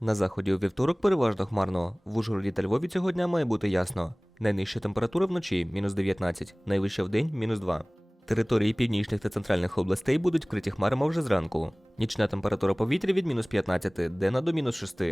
На заході у вівторок переважно хмарно. В Ужгороді та Львові цього дня має бути ясно. Найнижча температура вночі мінус 19, найвища вдень мінус 2. Території північних та центральних областей будуть вкриті хмарами вже зранку. Нічна температура повітря від мінус 15, денна до мінус 6.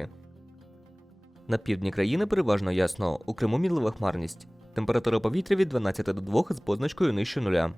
На півдні країни переважно ясно, у Криму мінлива хмарність. Температура повітря від 12 до 2 з позначкою нижче нуля.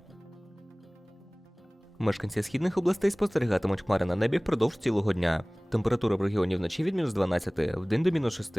Мешканці східних областей спостерігатимуть хмари на небі впродовж цілого дня. Температура в регіоні вночі від мінус 12, вдень до мінус 6.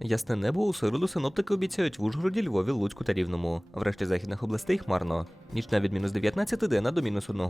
Ясне небо у середу синоптики обіцяють в Ужгороді, Львові, Луцьку та Рівному. В решті західних областей хмарно. Нічна від мінус 19 денна до мінус 1.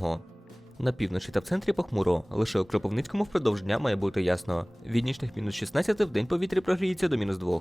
На півночі та в центрі похмуро, лише у Кропивницькому впродовж дня має бути ясно. Від нічних мінус 16 в день повітря прогріється до мінус 2.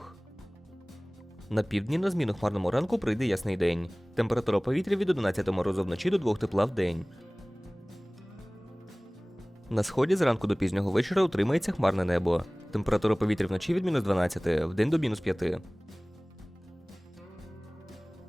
На півдні на зміну хмарному ранку прийде ясний день. Температура повітря від 11 морозу вночі до 2 тепла в день. На сході зранку до пізнього вечора утримається хмарне небо. Температура повітря вночі від мінус 12, вдень до мінус 5.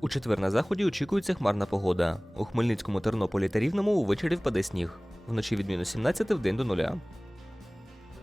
У четвер на заході очікується хмарна погода. У Хмельницькому, Тернополі та Рівному увечері впаде сніг. Вночі від мінус 17 вдень до нуля.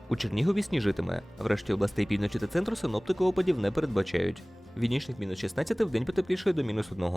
У Чернігові сніжитиме. Врешті областей півночі та центру синоптики опадів не передбачають. Від нічних мінус 16 в день потеплішає до мінус 1.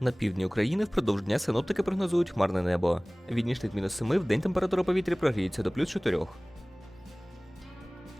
На півдні України впродовж дня синоптики прогнозують хмарне небо. Від нічних мінус 7 в день температура повітря прогріється до плюс 4.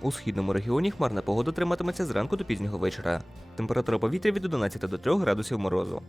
У східному регіоні хмарна погода триматиметься зранку до пізнього вечора. Температура повітря від 11 до 3 градусів морозу.